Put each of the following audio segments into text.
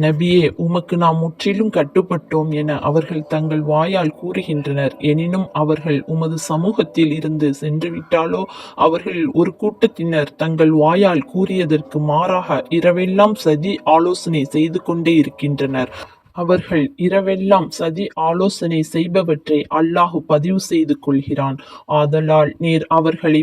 நபியே உமக்கு நாம் முற்றிலும் கட்டுப்பட்டோம் என அவர்கள் தங்கள் வாயால் கூறுகின்றனர். எனினும் அவர்கள் உமது சமூகத்தில் இருந்து சென்றுவிட்டாலோ அவர்கள் ஒரு கூட்டத்தினர் தங்கள் வாயால் கூறியதற்கு மாறாக இரவெல்லாம் சதி ஆலோசனை செய்து கொண்டே இருக்கின்றனர். அவர்கள் இரவெல்லாம் சதி ஆலோசனை செய்பவற்றை அல்லாஹு பதிவு செய்து கொள்கிறான். ஆதலால் நீர் அவர்களை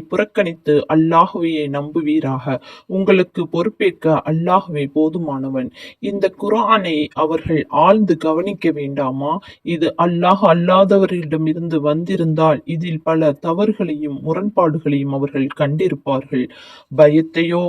புறக்கணித்து அல்லாஹுவையே நம்புவீராக. உங்களுக்கு பொறுப்பேற்க அல்லாஹுவே போதுமானவன். இந்த குரானை அவர்கள் ஆழ்ந்து கவனிக்க வேண்டாமா? இது அல்லாஹ் அல்லாதவர்களிடமிருந்து வந்திருந்தால் இதில் பல தவறுகளையும் முரண்பாடுகளையும் அவர்கள் கண்டிருப்பார்கள். பயத்தையோ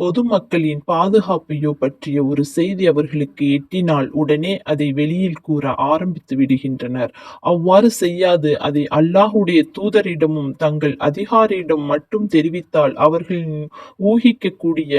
பொதுமக்களின் பாதுகாப்பையோ பற்றிய ஒரு செய்தி அவர்களுக்கு எட்டினால் உடனே அதை வெளியில் கூற ஆரம்பித்து விடுகின்றனர். அவ்வாறு செய்யாது. அதை அல்லாஹுடைய தூதரிடமும் தங்கள் அதிகாரியிடம் மட்டும் தெரிவித்தால் அவர்களின் ஊகிக்கக்கூடிய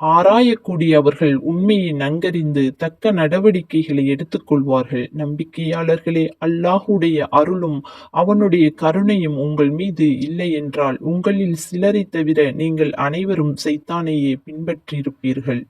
ஆராயக்கூடிய அவர்கள் உண்மையை நங்கறிந்து தக்க நடவடிக்கைகளை எடுத்துக்கொள்வார்கள். நம்பிக்கையாளர்களே அல்லாஹுடைய அருளும் அவனுடைய கருணையும் உங்கள் மீது இல்லை என்றால் உங்களில் சிலரை தவிர நீங்கள் அனைவரும் சைத்தானையே பின்பற்றியிருப்பீர்கள்.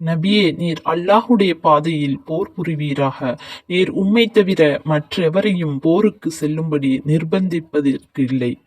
நபியே நீர் அல்லாஹுடைய பாதையில் போர் புரிவீராக. நீர் உம்மை தவிர மற்றெவரையும் போருக்கு செல்லும்படி நிர்பந்திப்பதற்கு இல்லை.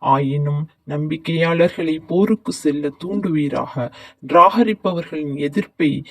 ஆயினும் நம்பிக்கையாளர்களை போருக்கு செல்ல தூண்டுவீராக. டிராகரிப்பவர்களின் எதிர்ப்பை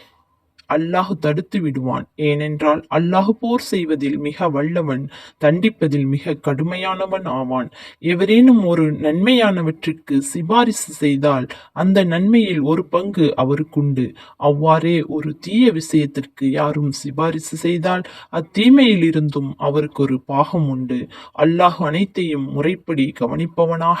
அல்லாஹ் தடுத்து விடுவான். ஏனென்றால் அல்லாஹ் போர் செய்வதில் மிக வல்லவன் தண்டிப்பதில் மிக கடுமையானவன் ஆவான். எவரேனும் ஒரு நன்மையானவற்றிற்கு சிபாரிசு செய்தால் அந்த நன்மையில் ஒரு பங்கு அவருக்குண்டு. அவ்வாறே ஒரு தீய விஷயத்திற்கு யாரும் சிபாரிசு செய்தால் அத்தீமையில் இருந்தும் அவருக்கு ஒரு பாகம் உண்டு. அல்லாஹ் அனைத்தையும் முறைப்படி கவனிப்பவனாக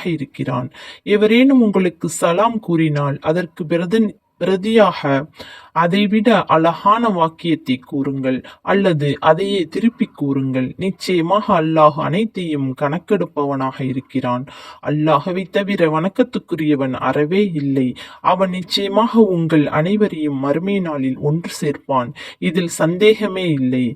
இருக்கிறான். எவரேனும் உங்களுக்கு சலாம் கூறினால் அதற்கு பிரதன் பிரதியாக அதைவிட அழகான வாக்கியத்தை கூறுங்கள் அல்லது அதையே திருப்பி கூறுங்கள். நிச்சயமாக அல்லாஹ் அனைத்தையும் கணக்கெடுப்பவனாக இருக்கிறான். அல்லாஹவை தவிர வணக்கத்துக்குரியவன் அறவே இல்லை. அவன் நிச்சயமாக உங்கள் அனைவரையும் மறுமை நாளில் ஒன்று சேர்ப்பான். இதில் சந்தேகமே இல்லை.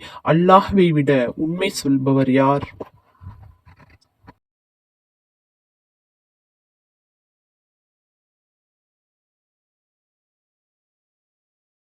அல்லாஹவை விட உண்மை சொல்பவர் யார்?